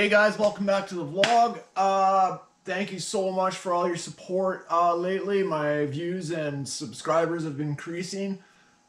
Hey guys, welcome back to the vlog. Uh, thank you so much for all your support uh, lately. My views and subscribers have been increasing.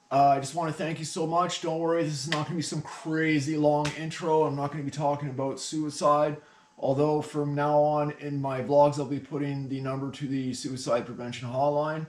Uh, I just want to thank you so much. Don't worry, this is not going to be some crazy long intro. I'm not going to be talking about suicide. Although from now on in my vlogs, I'll be putting the number to the suicide prevention hotline.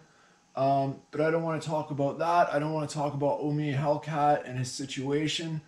Um, but I don't want to talk about that. I don't want to talk about Omi Hellcat and his situation.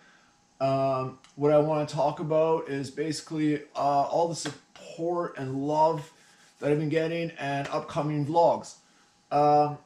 Um, what I want to talk about is basically uh, all the support and love that I've been getting and upcoming vlogs. Um,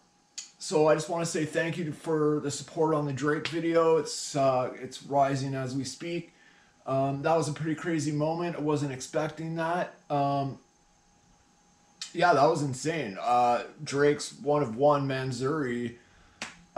so I just want to say thank you for the support on the Drake video. It's uh, it's rising as we speak. Um, that was a pretty crazy moment. I wasn't expecting that. Um, yeah, that was insane. Uh, Drake's one of one Mansory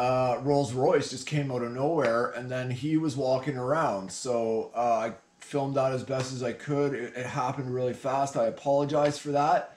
uh, Rolls Royce just came out of nowhere, and then he was walking around. So uh, I filmed that as best as I could. It, it happened really fast. I apologize for that.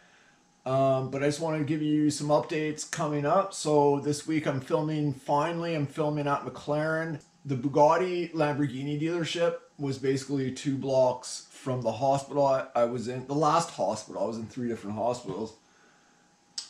Um, but I just want to give you some updates coming up. So this week I'm filming, finally, I'm filming at McLaren. The Bugatti Lamborghini dealership was basically two blocks from the hospital I, I was in. The last hospital, I was in three different hospitals.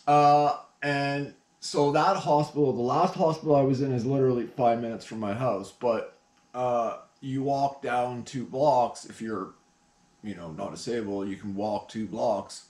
Uh, and so that hospital, the last hospital I was in is literally five minutes from my house. But uh, you walk down two blocks if you're, you know, not disabled. You can walk two blocks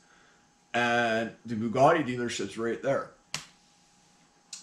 and the Bugatti dealership's right there.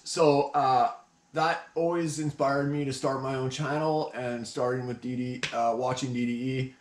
So uh, that always inspired me to start my own channel and starting with DD, uh, watching DDE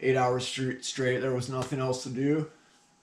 eight hours straight, straight. There was nothing else to do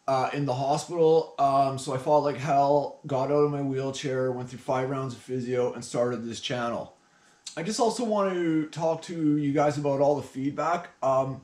uh, in the hospital. Um, so I fought like hell, got out of my wheelchair, went through five rounds of physio, and started this channel. I just also want to talk to you guys about all the feedback. Um,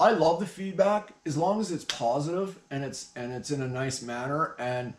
I love the feedback as long as it's positive and it's and it's in a nice manner. And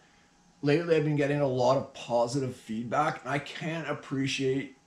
lately, I've been getting a lot of positive feedback, and I can't appreciate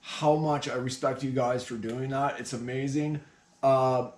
how much I respect you guys for doing that. It's amazing. Uh,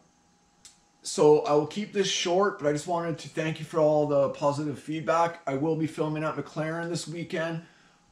so I will keep this short, but I just wanted to thank you for all the positive feedback. I will be filming at McLaren this weekend.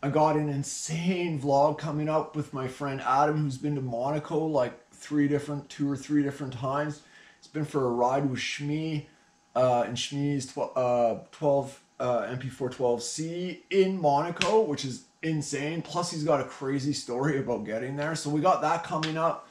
I got an insane vlog coming up with my friend Adam, who's been to Monaco like three different, two or three different times. It's been for a ride with Shmee uh, and Shmee's tw uh, 12 uh, MP412C in Monaco, which is insane. Plus, he's got a crazy story about getting there. So we got that coming up.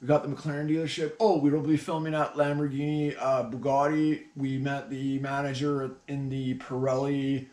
We got the McLaren dealership. Oh, we will be filming at Lamborghini, uh, Bugatti. We met the manager in the Pirelli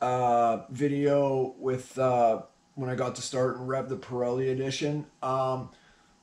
uh, video with uh, when I got to start and rev the Pirelli edition. Um,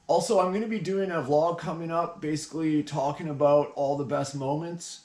also, I'm going to be doing a vlog coming up, basically talking about all the best moments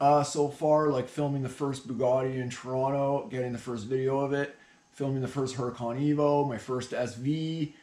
uh, so far, like filming the first Bugatti in Toronto, getting the first video of it, filming the first Huracan Evo, my first SV,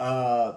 uh,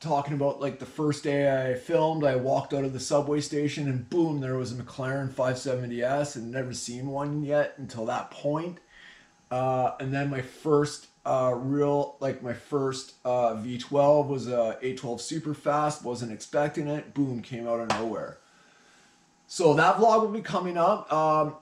talking about like the first day I filmed, I walked out of the subway station and boom, there was a McLaren 570S and never seen one yet until that point. Uh, and then my first uh, real, like my first uh, V12 was a 812 Superfast, wasn't expecting it, boom, came out of nowhere. So that vlog will be coming up. Um,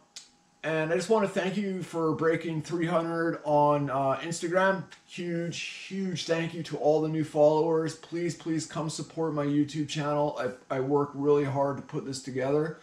and I just want to thank you for breaking 300 on uh, Instagram. Huge, huge thank you to all the new followers. Please, please come support my YouTube channel. I, I work really hard to put this together.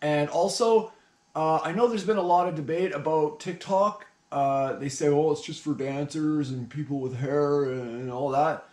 And also, uh, I know there's been a lot of debate about TikTok. Uh, they say, oh, it's just for dancers and people with hair and all that.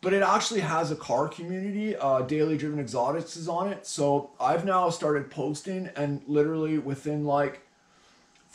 But it actually has a car community. Uh, Daily Driven Exotics is on it. So I've now started posting and literally within like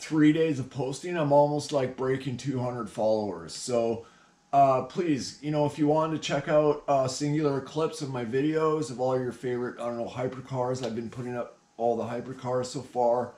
three days of posting, I'm almost like breaking 200 followers. So uh, please, you know, if you want to check out uh, singular clips of my videos of all your favorite, I don't know, hypercars, I've been putting up all the hypercars so far.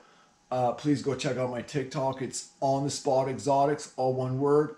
Uh, please go check out my TikTok. It's on the spot exotics, all one word,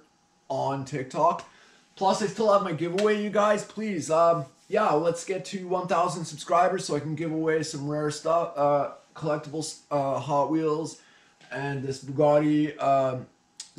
on TikTok. Plus, I still have my giveaway, you guys. Please, um, yeah, let's get to 1,000 subscribers so I can give away some rare stuff, uh, collectibles, uh, Hot Wheels, and this Bugatti um,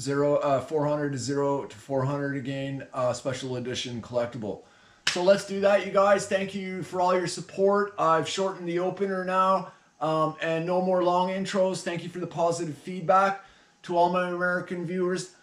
zero uh, 400 to zero to 400 again uh, special edition collectible. So let's do that, you guys. Thank you for all your support. I've shortened the opener now, um, and no more long intros. Thank you for the positive feedback to all my American viewers.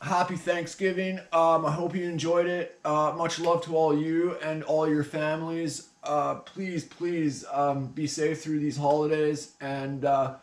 Happy Thanksgiving. Um, I hope you enjoyed it. Uh, much love to all you and all your families. uh, please, please um, be safe through these holidays. And uh,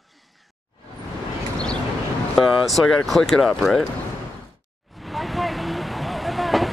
Uh, so I gotta click it up, right? Bye, Courtney. Bye-bye.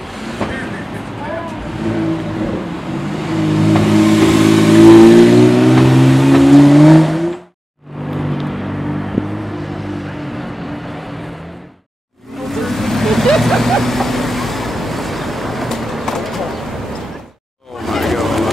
Oh my god.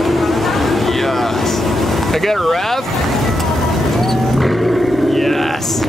Yes. I got a rev? Yes.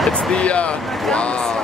It's the, uh, wow.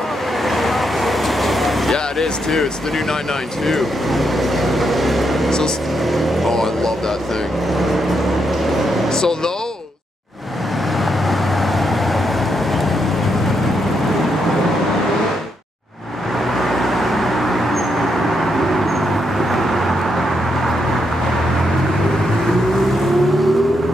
Yeah, it is too. It's the new 992. So, oh, I love that thing. So those.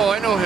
Oh, I know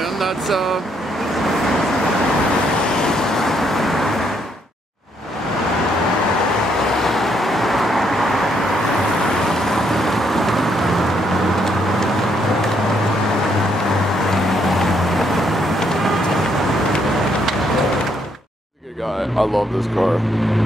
guy. I love this car.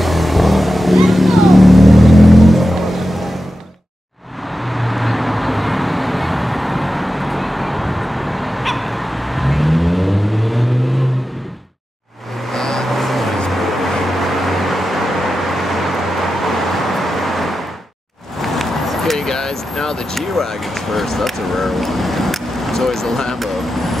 Guys, now the G Wagons first. That's a rare one. It's always the Lambo.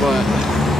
but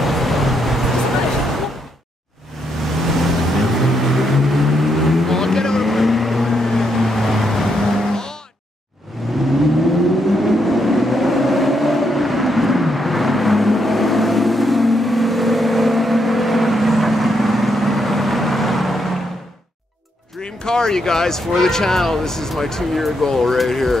guys for the channel. This is my two year goal right here.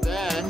Then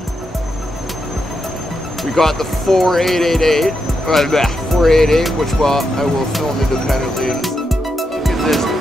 we got the 4888, uh, 488, which well, I will film independently. Look at this